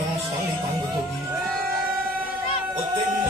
यहाँ साली होगी तेरी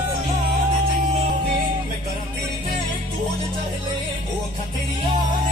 फरियाद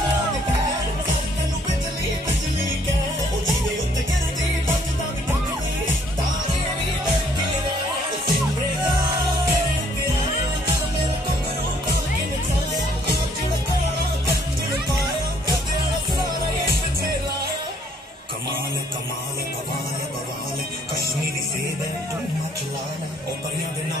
कमाल कमाल बवाल बवाल कश्मीरी सेब ठंडा खिलाना और परियाँ बिना